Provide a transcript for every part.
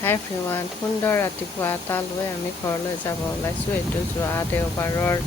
হাই ফ্ৰিৱান সুন্দৰ ৰাতিপুৱা এটা লৈ আমি ঘৰলৈ যাব ওলাইছোঁ এইটো যোৱা দেওবাৰৰ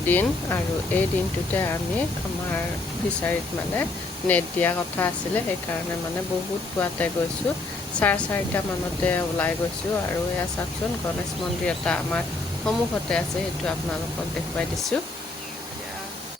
দিন আৰু এই দিনটোতে আমি আমাৰ ফিচাৰীত মানে নেট দিয়া কথা আছিলে সেইকাৰণে মানে বহুত পুৱাতে গৈছোঁ চাৰে চাৰিটা মানতে ওলাই গৈছোঁ আৰু এয়া চাওকচোন গণেশ মন্দিৰ এটা আমাৰ সন্মুখতে আছে সেইটো আপোনালোকক দেখুৱাই দিছোঁ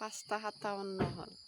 পাঁচটা সাতাৱন্ন হ'ল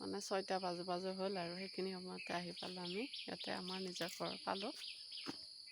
মানে ছয়টা বাজু বাজু হ'ল আৰু সেইখিনি সময়তে আহি পালোঁ আমি। ইয়াতে আমাৰ নিজৰ ঘৰ পালোঁ।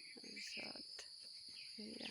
তাৰপিছত সেয়া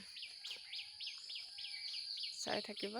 চাই থাকিব।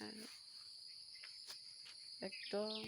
আৰু একদম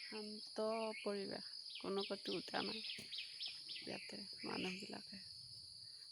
শান্ত পৰিৱেশ। কোনো ক'তো উঠা নাই ইয়াতে মানুহবিলাকে।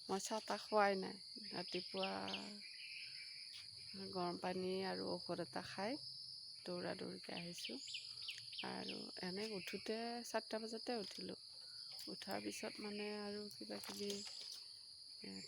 মই চাহ তাহ খোৱাই নাই। ৰাতিপুৱা গৰম পানী আৰু ঔষধ এটা খাই দৌৰা দৌৰিকৈ আহিছোঁ। আৰু এনেই উঠোঁতে চাৰিটা বজাতে উঠিলোঁ। উঠাৰ পিছত মানে আৰু কিবা কিবি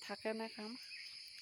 থাকে না কাম?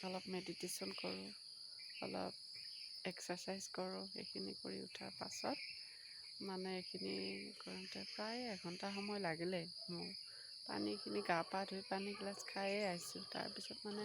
অলপ মেডিটেশ্যন কৰোঁ অলপ এক্সাৰচাইজ কৰোঁ সেইখিনি কৰি উঠাৰ পাছত মানে এইখিনি কৰোঁতে প্ৰায় এঘণ্টা সময় লাগিলেই মোৰ। পানীখিনি গা পা ধুই পানী গিলাচ খায়ে আহিছোঁ। তাৰপিছত মানে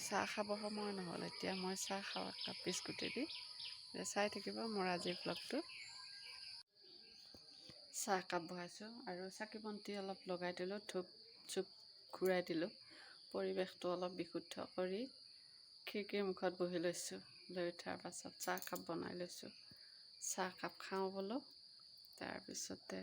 চাহ খাব সময় নহ'ল। এতিয়া মই চাহ খাওঁ একাপ বিস্কুটেদি। চাই থাকিব মোৰ আজিৰ ব্লগটো চাহ একাপ বহাইছোঁ আৰু চাকি বন্তি অলপ লগাই দিলোঁ ধূপ চুপ ঘূৰাই দিলোঁ। পৰিৱেশটো অলপ বিশুদ্ধ কৰি খিৰিকীৰ মুখত বহি লৈছোঁ। লৈ উঠাৰ পাছত চাহকাপ বনাই লৈছোঁ। চাহকাপ খাওঁ বোলো। তাৰপিছতে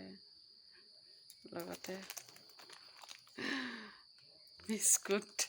লগতে বিস্কুট।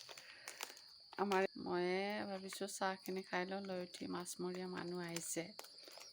আমাৰ ময়ে ভাবিছোঁ চাহখিনি খাই লওঁ লৈ উঠি মাছমৰীয়া মানুহ আহিছে।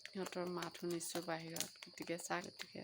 সিহঁতৰ মাত শুনিছোঁ বাহিৰত। গতিকে চাহ গতিকে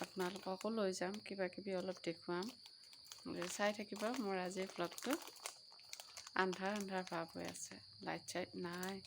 আপোনালোককো লৈ যাম কিবা কিবি অলপ দেখুৱাম। চাই থাকিব মোৰ আজিৰ ব্লগটো আন্ধাৰ আন্ধাৰ ভাৱ হৈ আছে। লাইট চাইট নাই।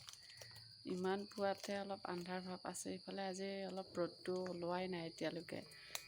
ইমান পুৱাতে অলপ আন্ধাৰ ভাৱ আছে। ইফালে আজি অলপ ৰ'দটো ওলোৱাই নাই এতিয়ালৈকে।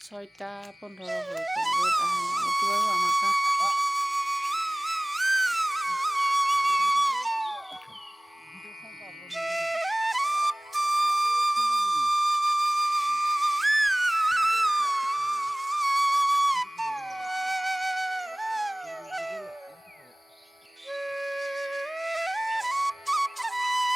ছয়টা পোন্ধৰ হৈ গ'ল। নাই। এইটো বাৰু আমাৰ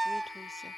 不会脱鞋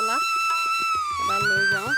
তোলা এবার লয়ে যাও।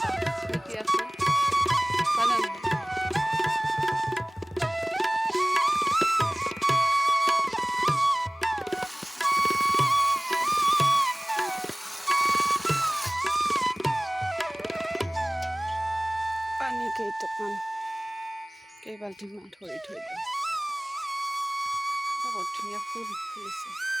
我特别富裕，富裕。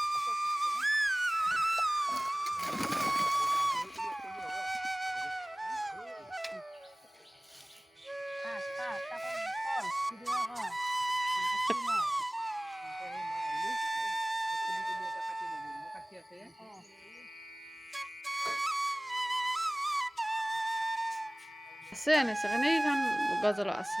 আছে কাৰণে এইখন গজল আছে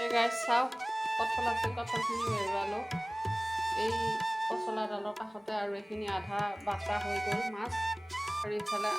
এই গাই চাওক কঁঠাল আছে কঁঠালখিনি এৰুৱালোঁ এই পচলাডালৰ কাষতে আৰু এইখিনি আধা বাটা হৈ গ'ল মাছ আৰু ইফালে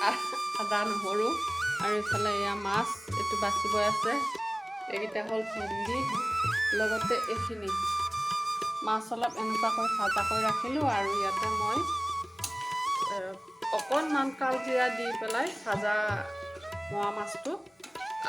আদা নহৰু আৰু ইফালে এয়া মাছ এইটো বাচিবই আছে এইকেইটা হ'ল ভেন্দি লগতে এইখিনি মাছ অলপ এনেকুৱাকৈ ভাজা কৰি ৰাখিলোঁ আৰু ইয়াতে মই অকণমান কালজিৰা দি পেলাই ভাজা মোৱা মাছটো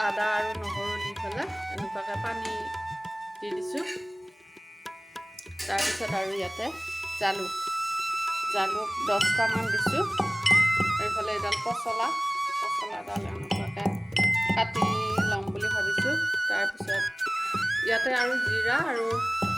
আদা আৰু নহৰু দি পেলাই এনেকুৱাকৈ পানী দি দিছোঁ। তাৰপিছত আৰু ইয়াতে জালুক জালুক দহটামান দিছোঁ। আৰু ইফালে এডাল পচলা পচলাডাল এনেকুৱাকৈ কাটি ল'ম বুলি ভাবিছোঁ। তাৰপিছত ইয়াতে আৰু জিৰা আৰু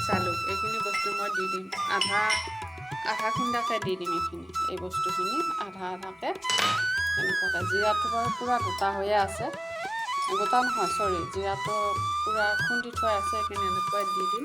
জালুক এইখিনি বস্তু মই দি দিম। আধা আধা খুন্দাকৈ দি দিম এইখিনি, এই বস্তুখিনি। আধা, আধাকৈ এনেকুৱাকৈ। জিৰাটো বাৰু পূৰা গোটা হৈয়ে আছে। গোটা নহয়, চৰি, জিৰাটো পূৰা খুন্দি থোৱা আছে, এইখিনি এনেকৈ দি দিম।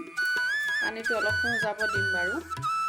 পানীটো অলপ যাব দিম বাৰু।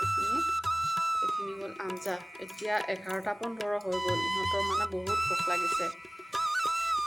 এইখিনি এইখিনি হ'ল আঞ্জা। এতিয়া এঘাৰটা, পোন্ধৰ হৈ গ'ল। ইহঁতৰ মানে বহুত ভোক লাগিছে।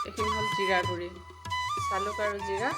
এইখিনি হ'ল জিৰা গুড়ি। জালুক আৰু জিৰা।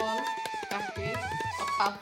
কল গাখীৰ কঁঠাল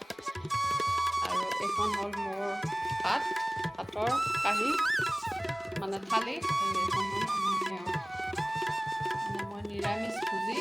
আৰু এইখন হ'ল মোৰ ভাত, ভাতৰ কাঁহী মানে থালি, আৰু এইখন হ'ল আমাৰ মানে মই নিৰামিষ ভোজী।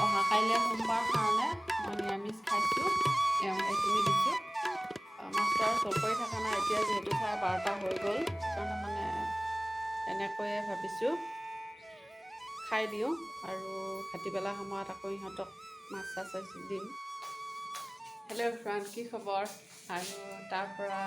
অহা কাইলৈ সোমবাৰ কাৰণে মই নিৰামিষ খাইছোঁ। এওঁ, এইখিনি দিছোঁ। মাষ্টৰ জল কৰি থকা নাই, এতিয়া যিহেতু চাৰে বাৰটা হৈ গ'ল, সেইকাৰণে মানে এনেকৈয়ে ভাবিছোঁ। খাই দিওঁ আৰু ভাটিবেলা সময়ত আকৌ ইহঁতক মাছ চাছ দিম। হেল্ল' ফ্ৰেণ্ড কি খবৰ? আৰু তাৰ পৰা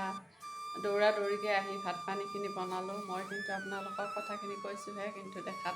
দৌৰা দৌৰিকৈ আহি ভাত পানীখিনি বনালোঁ। মই কিন্তু আপোনালোকৰ কথাখিনি কৈছোঁহে কিন্তু দেখাত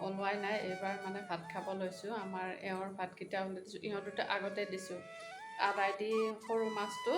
ওলোৱাই নাই। এইবাৰ মানে ভাত খাব লৈছোঁ। আমাৰ এওঁৰ ভাতকেইটা ওলাই দিছোঁ ইহঁত দুটা আগতে দিছোঁ। আদাই দি সৰু মাছটো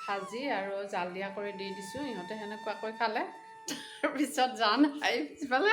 ভাজি আৰু জাল দিয়া কৰি দি দিছোঁ। ইহঁতে সেনেকুৱাকৈ খালে। তাৰপিছত জান আহি পিছফালে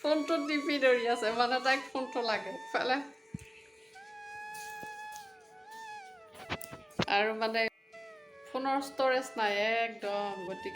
ফোনটো টিপি ধৰি আছে। মানে তাইক ফোনটো লাগে। ইফালে আৰু মানে ফোনৰ ষ্ট'ৰেজ নাই একদম গতিকে